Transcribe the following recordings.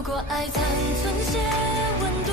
如果爱残存些温度，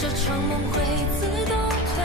这场梦会自动退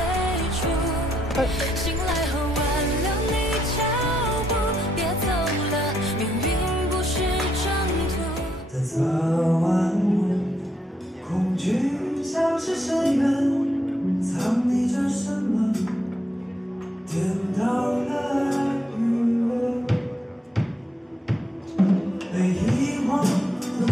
出。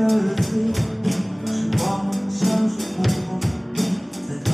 的日子，时光像是浮梦，在等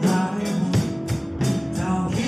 待我。倒影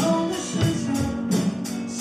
中的世界，线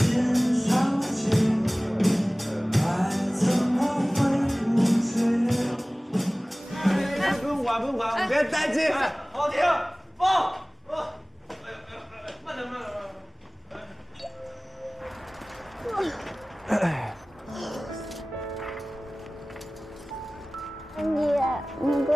上的街。爱怎么会无解？不用管，不用管，别担心。好停，放。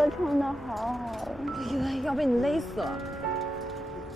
你歌唱的好好，哎呀，要被你勒死了！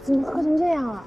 怎么喝成这样了？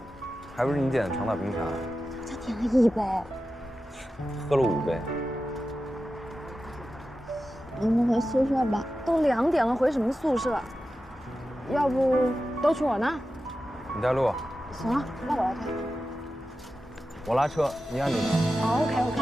还不是你点的长岛冰茶，才点了一杯，喝了五杯。我们回宿舍吧。都两点了，回什么宿舍？要不都去我那儿？你带路，行了，那我来开。我拉车，你按着呢。好，OK OK。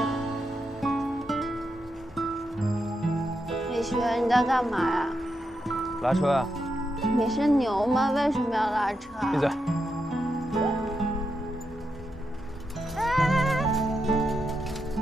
李学，你在干嘛呀？拉车啊、你是牛吗？为什么要拉车？啊闭嘴。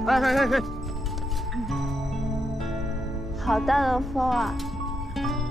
哎哎哎哎！好大的风啊！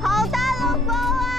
好大的风啊！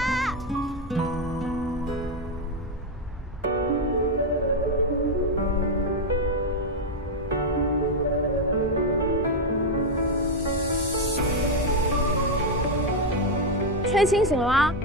吹清醒了吗？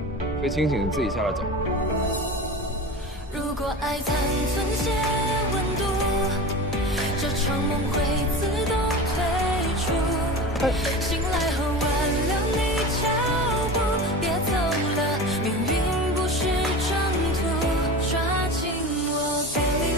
吹清醒，自己下来走。如果爱残存些温度，这场梦会自动退出。醒来后挽留你脚步，别走了，命运不是征途。抓紧我给你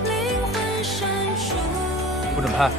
路，灵魂深处。不准拍。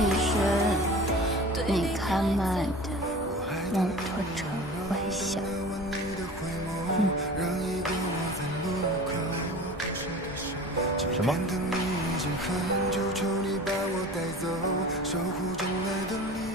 悟。李轩，你开慢点，摩托车危险。什么？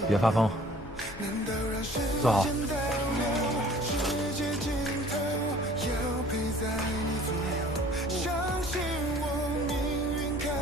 别发疯，坐好。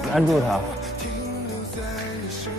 你按住他。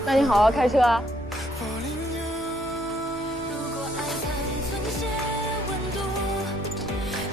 那你好好开车啊。如果爱残存些温度，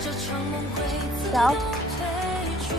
这场梦会自走动退出。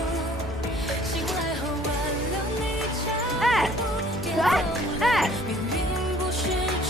醒来后挽留你脚哎步，别哎走哎了，命运不是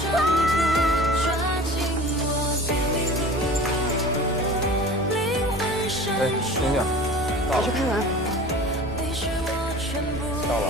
征途。抓紧我去开门。你是我全部到了。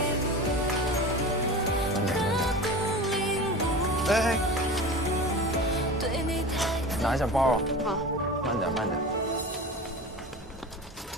哎，拿一下包啊。好。慢点，慢点。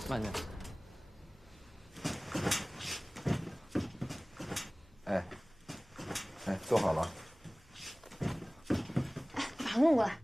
慢点。哎，哎，坐好了。把它弄过来。